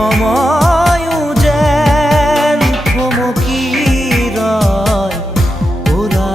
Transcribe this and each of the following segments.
সময় যেন থমকি রয়? ওরা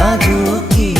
রাজকীয়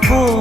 보여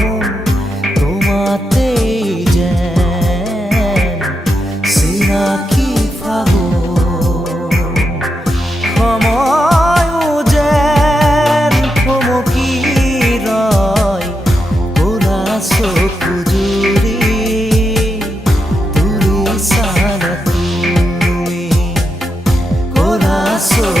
abraço.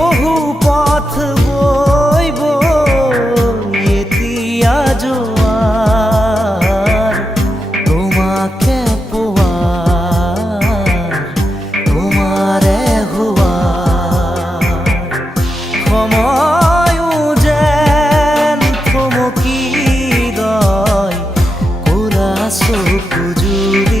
आंसू गुजूरी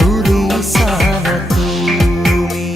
पूरी साल तूमी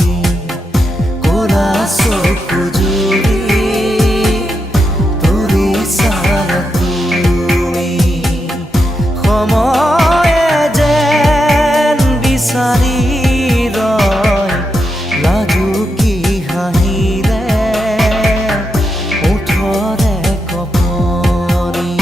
कोरा सो गुजूरी বিচাৰি ৰয় লাজুকি হাঁহিৰে ওঠৰে কপৰি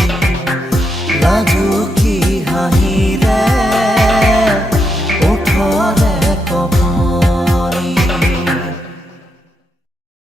লাজু